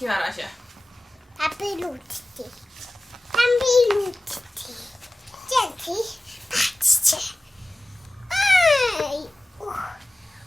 Pampilutki na razie. Papilutki. Papilutki. Dzięki. Patrzcie. Ej. Uch.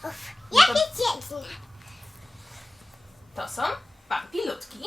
Uf. Jakie piękne. To są pampilutki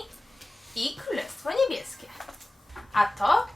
i Królestwo Niebieskie. A to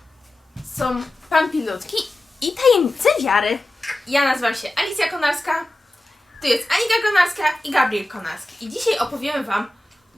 są pampilutki i tajemnice wiary. Ja nazywam się Alicja Konarska, tu jest Anika Konarska i Gabriel Konarski. I dzisiaj opowiemy Wam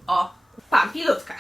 o pampilutkach.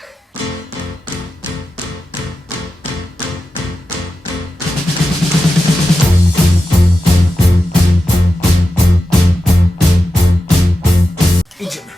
Idziemy.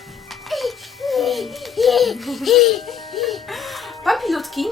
Pampilutki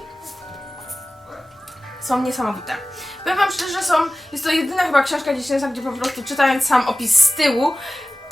są niesamowite. Powiem wam szczerze, że są, jest to jedyna chyba książka dziecięca, gdzie po prostu czytając sam opis z tyłu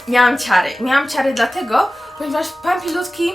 miałam ciary. Miałam ciary dlatego, ponieważ pampilutki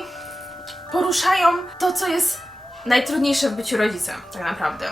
poruszają to, co jest najtrudniejsze w byciu rodzicem, tak naprawdę.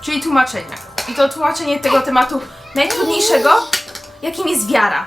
Czyli tłumaczenie. I to tłumaczenie tego tematu najtrudniejszego, jakim jest wiara.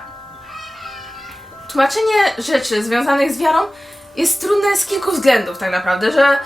Tłumaczenie rzeczy związanych z wiarą jest trudne z kilku względów, tak naprawdę, że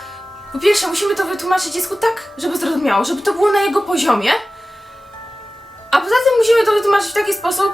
po pierwsze musimy to wytłumaczyć dziecku tak, żeby zrozumiało, żeby to było na jego poziomie, a poza tym musimy to wytłumaczyć w taki sposób,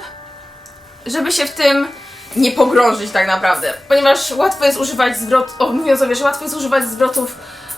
żeby się w tym nie pogrążyć tak naprawdę, ponieważ łatwo jest używać zwrot, o, mówiąc o wierze, łatwo jest używać zwrotów,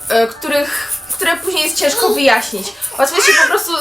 e, których, które później jest ciężko wyjaśnić. Łatwo jest się po prostu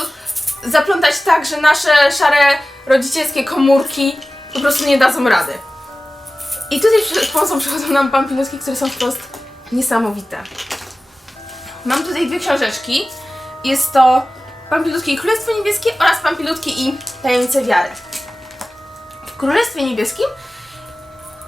zaplątać tak, że nasze szare rodzicielskie komórki po prostu nie dadzą rady. I tutaj przy- z pomocą przychodzą nam pampilutki, które są wprost niesamowite. Mam tutaj dwie książeczki. Jest to Pampilutki i Królestwo Niebieskie oraz Pampilutki i Tajemnice Wiary. W Królestwie Niebieskim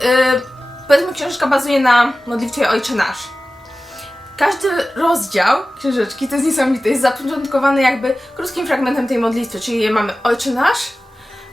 yy, powiedzmy książeczka bazuje na modlitwie Ojcze Nasz. Każdy rozdział książeczki, to jest niesamowite, jest zapoczątkowany jakby krótkim fragmentem tej modlitwy, czyli mamy Ojcze Nasz,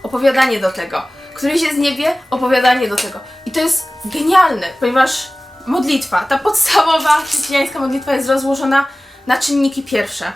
opowiadanie do tego. Któryś jest w niebie, opowiadanie do tego. I to jest genialne, ponieważ modlitwa, ta podstawowa chrześcijańska modlitwa jest rozłożona na czynniki pierwsze.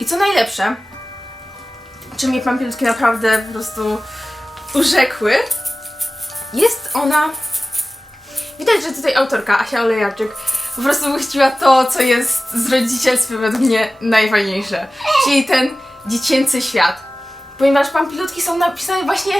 I co najlepsze, czym mnie pampilutki naprawdę po prostu urzekły, jest ona... Widać, że tutaj autorka, Asia Olejarczyk, po prostu uchwyciła to, co jest z rodzicielstwem według mnie najfajniejsze. Czyli ten dziecięcy świat. Ponieważ pampilutki są napisane właśnie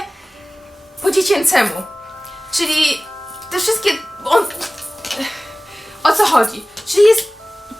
po dziecięcemu. Czyli te wszystkie. On, o co chodzi? Czyli jest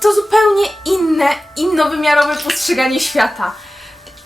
to zupełnie inne, innowymiarowe postrzeganie świata.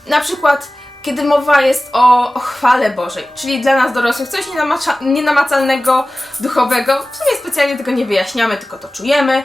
Na przykład, kiedy mowa jest o, o chwale Bożej, czyli dla nas dorosłych coś nienamacza- nienamacalnego, duchowego. W sumie specjalnie tego nie wyjaśniamy, tylko to czujemy.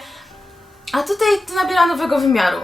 A tutaj to nabiera nowego wymiaru.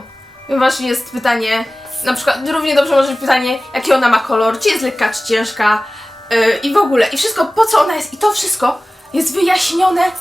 Ponieważ jest pytanie, na przykład równie dobrze może być pytanie, jaki ona ma kolor, czy jest lekka, czy ciężka yy, i w ogóle. I wszystko, po co ona jest. I to wszystko jest wyjaśnione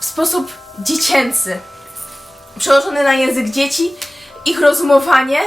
w sposób dziecięcy. Przełożone na język dzieci, ich rozumowanie,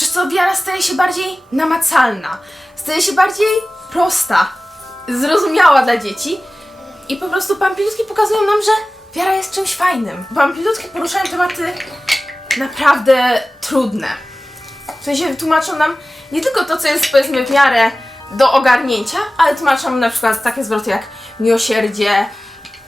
przez co wiara staje się bardziej namacalna, staje się bardziej prosta, zrozumiała dla dzieci. I po prostu pampilutki pokazują nam, że wiara jest czymś fajnym. Pampilutki poruszają tematy naprawdę trudne. W sensie tłumaczą nam nie tylko to, co jest powiedzmy w miarę do ogarnięcia, ale tłumaczą na przykład takie zwroty jak miłosierdzie,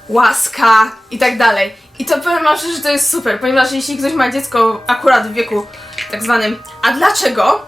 łaska i tak dalej. I to powiem wam że to jest super, ponieważ jeśli ktoś ma dziecko akurat w wieku tak zwanym a dlaczego?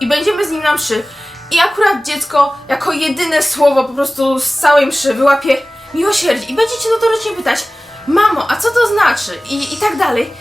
I będziemy z nim na mszy i akurat dziecko jako jedyne słowo po prostu z całej mszy wyłapie miłosierdzie i będziecie notorycznie pytać mamo, a co to znaczy? I, i tak dalej.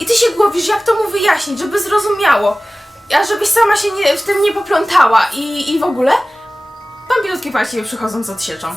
I ty się głowisz, jak to mu wyjaśnić, żeby zrozumiało, a żebyś sama się nie, w tym nie poplątała i, i w ogóle. Pampilutki właściwie przychodzą z odsieczą.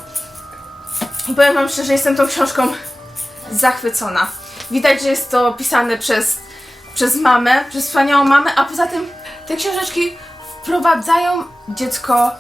I powiem wam szczerze, jestem tą książką zachwycona. Widać, że jest to pisane przez, przez mamę, przez wspaniałą mamę, a poza tym te książeczki wprowadzają dziecko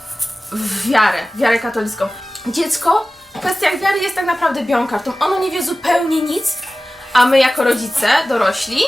w wiarę, wiarę katolicką. Dziecko w kwestiach wiary jest tak naprawdę białą kartą. Ono nie wie zupełnie nic, a my jako rodzice, dorośli,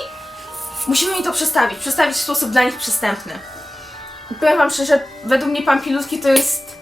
musimy mi to przestawić, przestawić w sposób dla nich przystępny. Powiem wam szczerze, według mnie pampilutki to jest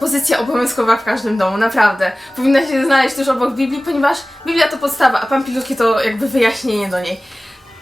pozycja obowiązkowa w każdym domu, naprawdę. Powinna się znaleźć też obok Biblii, ponieważ Biblia to podstawa, a pampilutki to jakby wyjaśnienie do niej.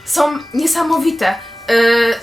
Są niesamowite. Yy,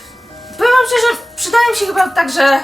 powiem wam szczerze, przydają się chyba także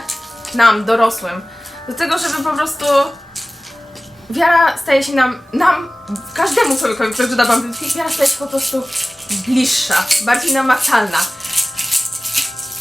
nam, dorosłym. Do tego, żeby po prostu wiara staje się nam, nam, każdemu człowiekowi, który czyta bambinki, wiara staje się po prostu bliższa, bardziej namacalna.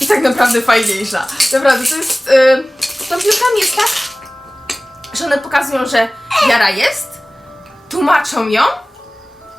I tak naprawdę fajniejsza. Naprawdę, to jest. Yy, z piórkami jest tak, że one pokazują, że wiara jest, tłumaczą ją,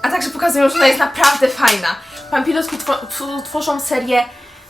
a także pokazują, że ona jest naprawdę fajna. Vampirosy two- tw- tworzą serię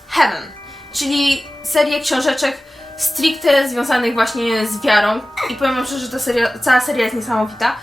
Heaven, czyli serię książeczek stricte związanych właśnie z wiarą. I powiem wam szczerze, że ta seria, cała seria jest niesamowita,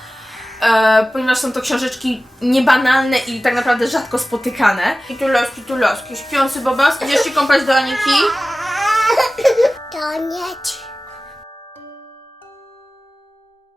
e, ponieważ są to książeczki niebanalne i tak naprawdę rzadko spotykane. Tituloski, tituloski, śpiący bobas, idziesz się kąpać do Aniki? To nie